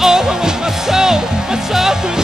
My soul, my soul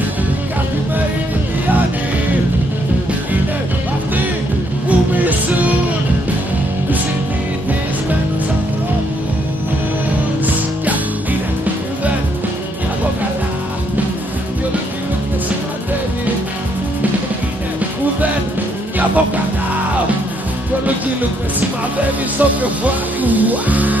sobre o vale. Uau!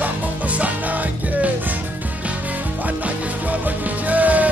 Νιώσα μόνος ανάγκες. Ανάγκες πιο λογικές.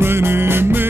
That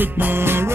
Magic Mara.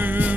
Eyes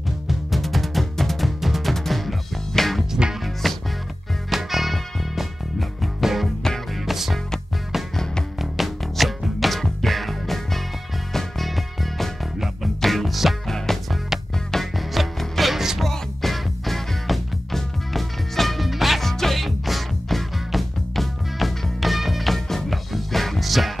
Something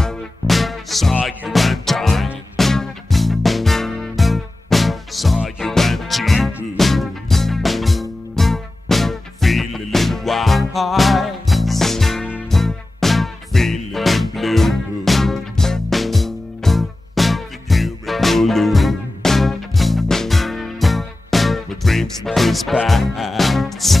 dreams in his past.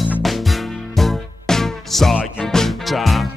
Saw you in time.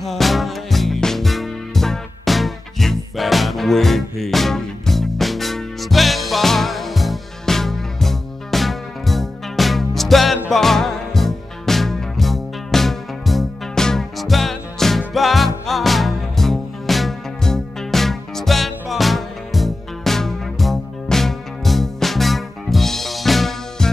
You found a way.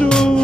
Jesus.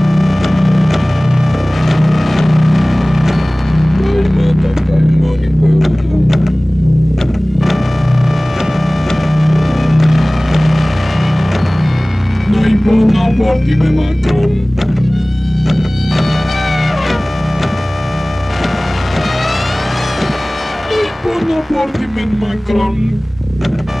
Po napłatimy my Listen,